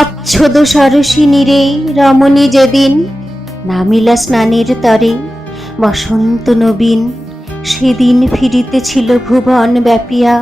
আচ্ছদ সরসিনী রে রমণী যেদিন নামিলা স্নানের তরে, বসন্ত নবীন সেদিন ফিরিতেছিল ভুবন ব্যাপিয়া,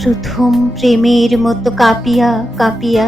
প্রথম প্রেমের মতো কাঁপিয়া কাঁপিয়া,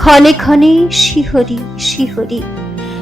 ক্ষণে ক্ষণে শিহরি শিহরি।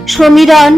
সমীরণ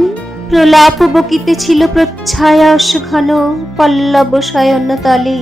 প্রলাপ বকিতেছিল প্রচ্ছায়াস ঘন পল্লব শয়ন তলে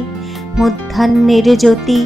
মধ্যাহ্নের জ্যোতি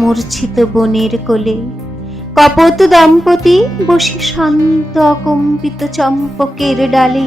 মূর্ছিত বনের কোলে। কপত দম্পতি বসে শান্ত অকম্পিত চম্পকের ডালে,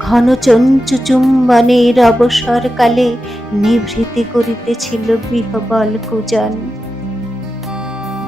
ঘন চঞ্চু চুম্বনের অবসরকালে নিভৃতি করিতেছিল গৃহবল কুজন।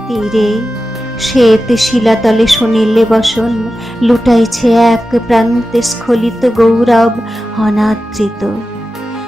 তীরে শ্বেত শিলাতলে শুনিলে বসন, লুটাইছে এক প্রান্তে স্খলিত গৌরব অনাদৃত।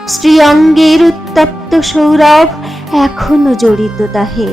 স্ত্রী অঙ্গের উত্তপ্ত সৌরভ এখনও জড়িত তাহে।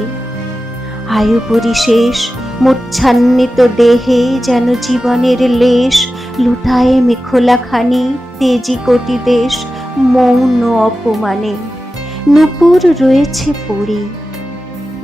আয়ু পরিশেষ মূর্ছান্বিত দেহে যেন জীবনের লেশ লুটায় মেখলাখানি তেজি কোটি দেশ, মৌন অপমানে। নুপুর রয়েছে পড়ি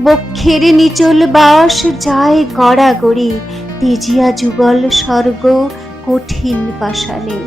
বক্ষের নিচল বাস যায় গড়াগড়ি, তেজিয়া যুগল স্বর্গ কঠিন পাষাণে।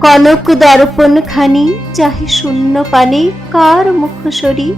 কনক দর্পণ খানি চাহে শূন্য পানে, কার মুখসরি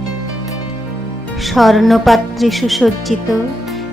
স্বর্ণপাত্রে সুসজ্জিত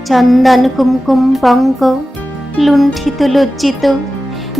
চন্দন কুমকুম পঙ্ক, লুণ্ঠিত লজ্জিত,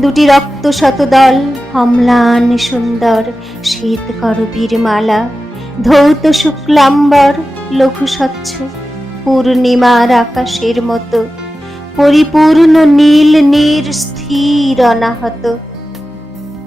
দুটি রক্ত শতদল অম্লান সুন্দর, শীত করবীর মালা ধৌত শুক্লাম্বর লঘু স্বচ্ছ পূর্ণিমার আকাশের মতো, পরিপূর্ণ নীল নীর স্থির অনাহত।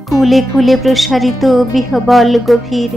কুলে কুলে প্রসারিত বিহবল গভীর,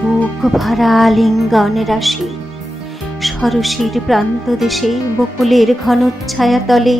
বুক ভরা লিঙ্গন রাশি। সরসীর প্রান্ত দেশে বকুলের ঘনচ্ছায়া তলে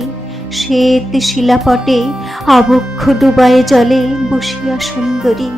শ্বেত শিলাপটে আবক্ষ ডুবায় জলে বসিয়া সুন্দরী।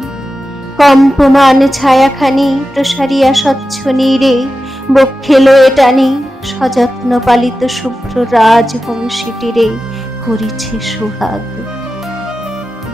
কম্পমান ছায়াখানি প্রসারিয়া স্বচ্ছ নীরে বক্ষে লয়ে টানি সযত্ন পালিত শুভ্র রাজবংশীটিরে করিছে সোহাগ।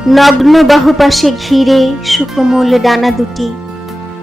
নগ্ন বাহুপাশে ঘিরে সুকোমল ডানা দুটি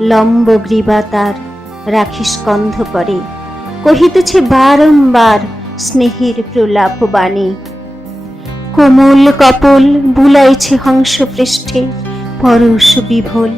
লম্ব গ্রীবা তার রাখি স্কন্ধ করে কহিতেছে, বারংবার স্নেহের প্রলাপ বাণী। কোমল কপল বুলাইছে হংস পৃষ্ঠে পরশ বিভোল।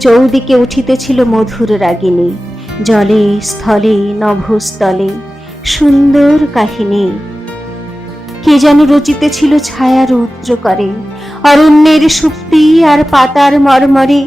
চৌদিকে উঠিতেছিল মধুর রাগিনী, জলে, স্থলে, নভস্থলে, সুন্দর কাহিনী। কে যেন রচিতেছিল ছায়া রৌদ্র করে, অরণ্যের সুপ্তি আর পাতার মর্মরে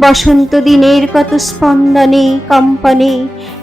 বসন্ত দিনের কত স্পন্দনে কম্পনে,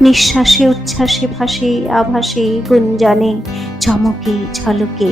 নিঃশ্বাসে, উচ্ছ্বাসে, ভাসে, আভাসে, গুঞ্জনে, চমকে, ঝলকে।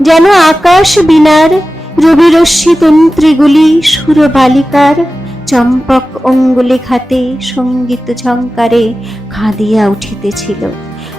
যেন আকাশ বিনার, রবিরশ্মি তন্ত্রীগুলি সুর বালিকার চম্পক অঙ্গুলি খাতে সংগীত ঝঙ্কারে কাঁদিয়া উঠিতেছিল,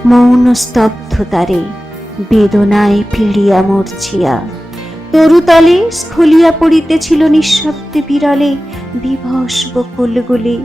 মৌন স্তব্ধতারে, বেদনায় পিড়িয়া মরছিয়া। তরুতলে স্খলিয়া পড়িতেছিল নিঃশব্দে বিরলে বিভস বকুলগুলি।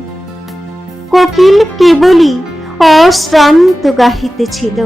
কোকিল কেবলই অশ্রান্ত গাহিতেছিল।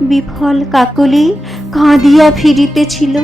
বিফল কাকলি কাঁদিয়া ফিরিতেছিল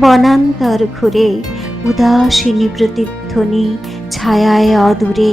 বনান্তর ঘুরে উদাসিনী প্রতিধ্বনি ছায়ায় অদূরে।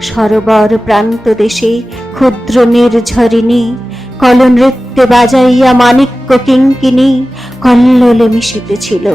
সরোবর প্রান্ত দেশে ক্ষুদ্র নির্ঝরিণী, কলনৃত্যে বাজাইয়া মানিক্য কিঙ্কিনী কল্লোলে মিশিতেছিল।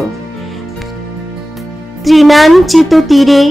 তৃণাঞ্চিত তীরে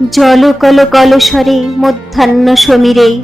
জলকল কলসরে মধ্যাহ্ন সমীরে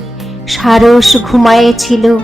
সারস ঘুমায়েছিল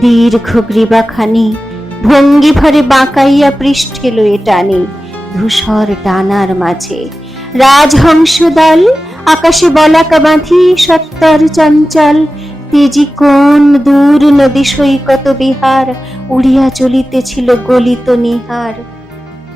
দীর্ঘ গ্রীবাখানি। ভঙ্গি ভরে বাঁকাইয়া পৃষ্ঠে লয়ে টানে ধূসর ডানার মাঝে। রাজহংস দল আকাশে বলাকা বাঁধি সত্তর চঞ্চল, তেজি কোন দূর নদী সৈকত বিহার, উড়িয়া চলিতেছিল গলিত নিহার।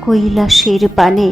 কৈলাসের পানে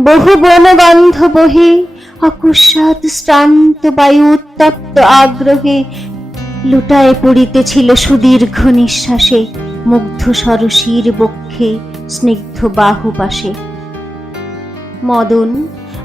বহু বনগন্ধ বহে অকুস্বাদ শ্রান্ত বায়ু উত্তপ্ত আগ্রহে লুটায় পড়িতেছিল সুদীর্ঘ নিঃশ্বাসে, মুগ্ধ সরসীর বক্ষে, স্নিগ্ধ বাহু পাশে। মদন,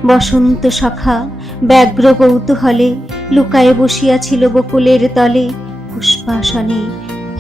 বসন্ত সখা ব্যগ্র কৌতূহলে লুকায়ে বসিয়াছিল বকুলের তলে, পুষ্পাসনে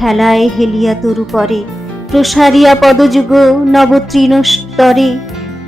হেলায় হেলিয়া তরু পরে প্রসারিয়া পদযুগ নবতৃণ স্তরে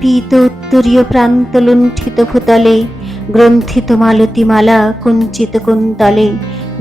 পীত উত্তরীয় প্রান্ত লুণ্ঠিত ভূতলে, গ্রন্থিত মালতী মালা কুঞ্চিত কুন্তলে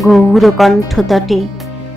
গৌর কণ্ঠতটে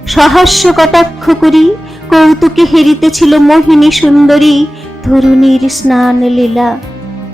সহাস্য কটাক্ষ করি, কৌতুকে হেরিতেছিল মোহিনী সুন্দরী তরুণীর স্নান লীলা।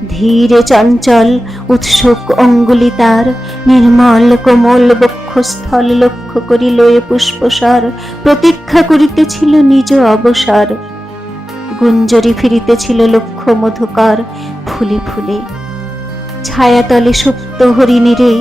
ধীরে চঞ্চল উৎসুক অঙ্গুলি তার, নির্মল কোমল বক্ষস্থল লক্ষ্য করি লয়ে পুষ্পসর। প্রতীক্ষা করিতেছিল নিজ অবসর। গুঞ্জরি ফিরিতেছিল লক্ষ্য মধুকর ফুলে ফুলে। ছায়াতলে সুপ্ত হরিণীরে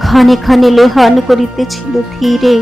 ক্ষণে ক্ষণে লেহন করিতেছিল ধীরে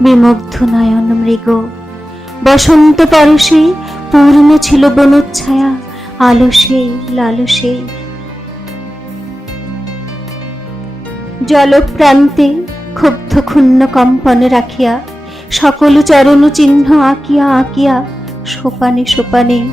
বিমুগ্ধ নয়ন মৃগ। বসন্ত পরশে পূর্ণ ছিল বনচ্ছায়া, আলসে লালসে। জলপ্রান্তে ক্ষুব্ধ ক্ষুণ্ণ কম্পনে রাখিয়া সকল চরণ চিহ্ন আঁকিয়া আঁকিয়া সোপানে সোপানে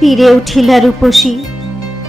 তীরে উঠিলা রূপসী।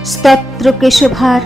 স্তত্র কেশভার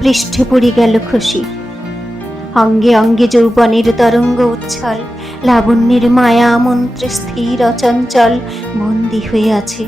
পৃষ্ঠে পড়ি গেল খুশি অঙ্গে অঙ্গে যৌবনের তরঙ্গ উচ্ছল, লাবণ্যের মায়া মন্ত্রে স্থির অচঞ্চল বন্দী হয়ে আছে।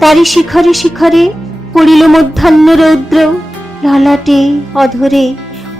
তারি শিখরে শিখরে পড়িল মধ্যাহ্ন রৌদ্র, ললাটে অধরে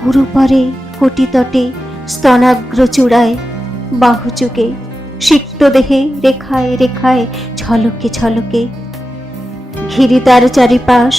উরুপরে কোটিতটে, স্তনাগ্র চূড়ায় বাহুচুকে সিক্ত দেহে রেখায় রেখায় ঝলকে ঝলকে। ঘিরি তার চারিপাশ,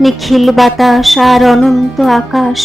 নিখিল বাতাস আর অনন্ত আকাশ,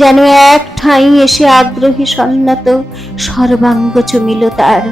যেন এক ঠাঁই এসে আগ্রহী সন্ন্যত সর্বাঙ্গ চুমিল তার।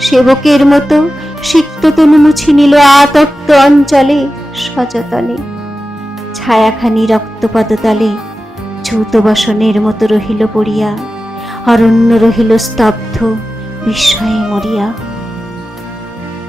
সেবকের মতো সিক্ত তনু মুছি নিল আতপ্ত অঞ্চলে সচেতনে ছায়াখানি রক্তপদতলে ছুত বসনের মতো রহিল পড়িয়া, অরণ্য রহিল স্তব্ধ। বিস্ময়ে মরিয়া।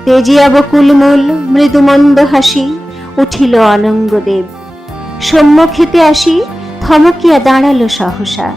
তেজিয়া বকুলমূল মৃদুমন্দ হাসি, উঠিল অনঙ্গদেব সম্মুখেতে আসি থমকিয়া দাঁড়াল সহসা।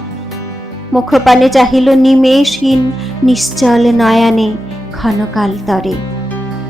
মুখপানে চাহিল নিমেষহীন নিশ্চল নয়ানে ক্ষণকাল তরে।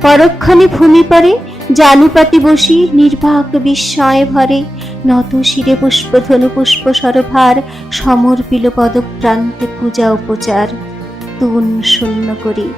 পরক্ষণে ভূমি পরে জানুপাতি বসি নির্বাক বিস্ময়ে ভরে, নত শিরে পুষ্পধনু পুষ্প সরভার সমর্পিল পদপ্রান্তে পূজা উপচার। তুন শূন্য করি।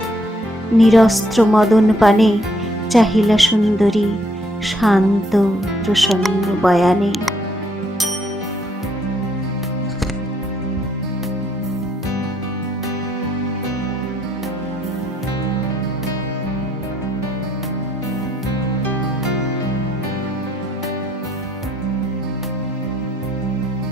নিরস্ত্র মদন পানে চাহিলা সুন্দরী শান্ত প্রসন্ন বয়ানে।